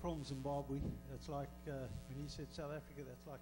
from Zimbabwe. It's like uh, when he said South Africa, that's like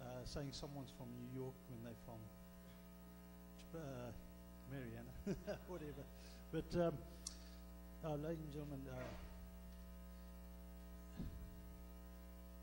uh, saying someone's from New York when they're from uh, Marianna, whatever. But, um, uh, ladies and gentlemen, uh,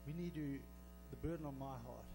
we need to, the burden on my heart,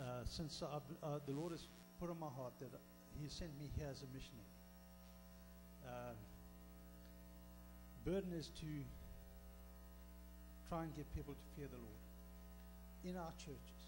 uh, since uh, the Lord has put on my heart that He sent me here as a missionary. Burden is to try and get people to fear the Lord in our churches.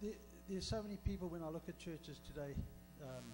There, there's so many people when I look at churches today, um,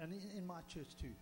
and in, in my church too,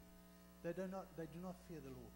they do not they do not fear the Lord.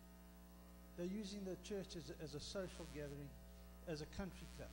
They're using the church as a, as a social gathering, as a country club.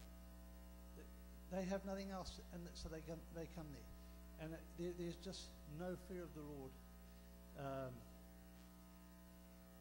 They have nothing else, and so they come, they come there, and there, there's just no fear of the Lord um,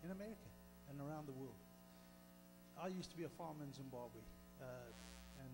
in America and around the world. I used to be a farmer in Zimbabwe, uh, and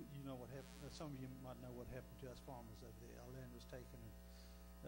you know what happened. Uh, some of you might know what happened to us farmers over there. Our land was taken, and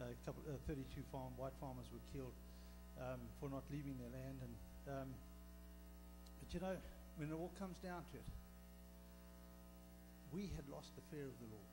uh, a couple, uh, 32 farm, white farmers were killed um, for not leaving their land. And um, but you know, when it all comes down to it, we had lost the fear of the Lord.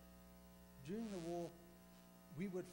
During the war, we would,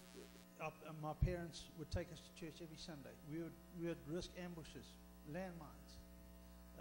uh, my parents would take us to church every Sunday. We would, we would risk ambushes, landmines,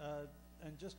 uh, and just,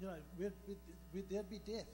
you know, we'd, we'd, we'd, there'd be death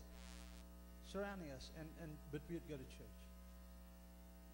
surrounding us, and, and, but we'd go to church.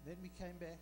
Then we came back.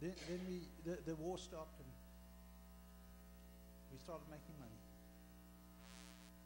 Then, then we, the, the war stopped, and we started making money.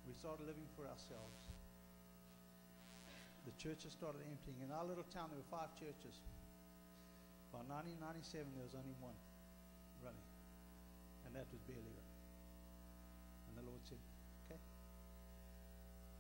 We started living for ourselves. The churches started emptying. In our little town, there were five churches. By 1997, there was only one running, and that was running. And the Lord said, "Okay,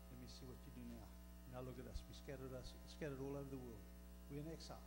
let me see what you do now." Now look at us. We scattered us, scattered all over the world. We're in exile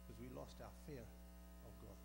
because we lost our fear of God.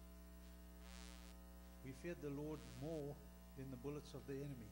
We feared the Lord more than the bullets of the enemy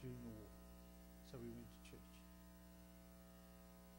during the war. So we went to church.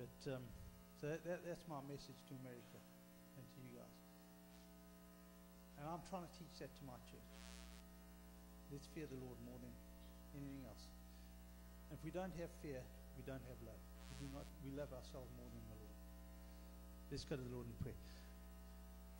But um, so that, that, that's my message to America and to you guys. And I'm trying to teach that to my church. Let's fear the Lord more than anything else. And if we don't have fear, we don't have love. We do not. We love ourselves more than the Lord. Let's go to the Lord in prayer.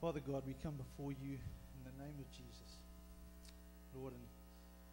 Father God, we come before you in the name of Jesus. Lord, and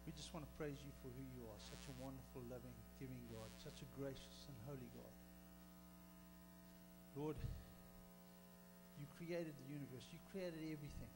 we just want to praise you for who you are. Such a wonderful, loving, giving God. Such a gracious and holy God. Lord, you created the universe. You created everything.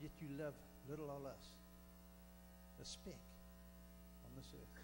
Yet you love little old us. A speck on this earth.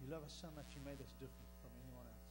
You love us so much you made us different from anyone else.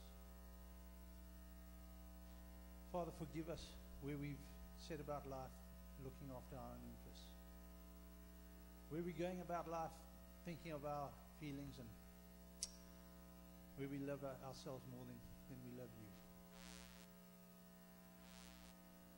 Father, forgive us where we've said about life looking after our own interests. Where we're going about life thinking of our feelings and where we love ourselves more than, than we love you.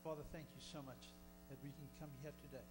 Father, thank you so much that we can come here today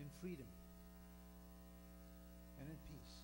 in freedom and in peace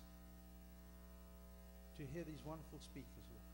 to hear these wonderful speakers, Lord.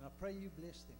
And I pray you bless them.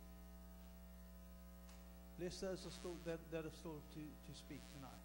Bless those that, still, that, that are still to, to speak tonight.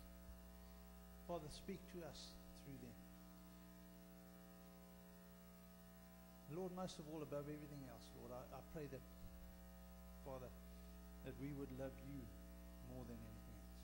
Father, speak to us through them. Lord, most of all, above everything else, Lord, I, I pray that, Father, that we would love you more than anything else.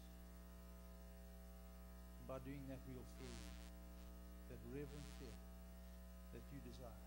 And by doing that, we will fear you. That reverent fear that you desire.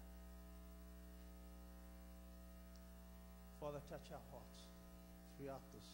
Father, touch our hearts throughout this,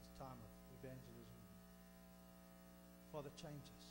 this time of evangelism. Father, change us.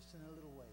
Just in a little way.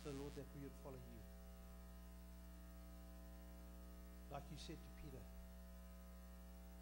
So, Lord, that we would follow you. Like you said to Peter,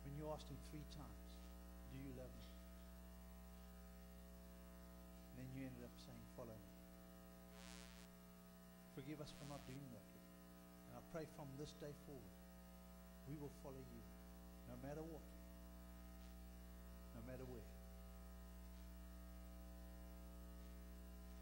when you asked him three times, Do you love me? And then you ended up saying, Follow me. Forgive us for not doing that, Lord. And I pray from this day forward, we will follow you, no matter what, no matter where.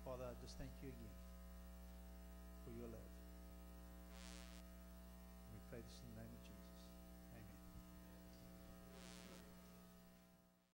Father, I just thank you again.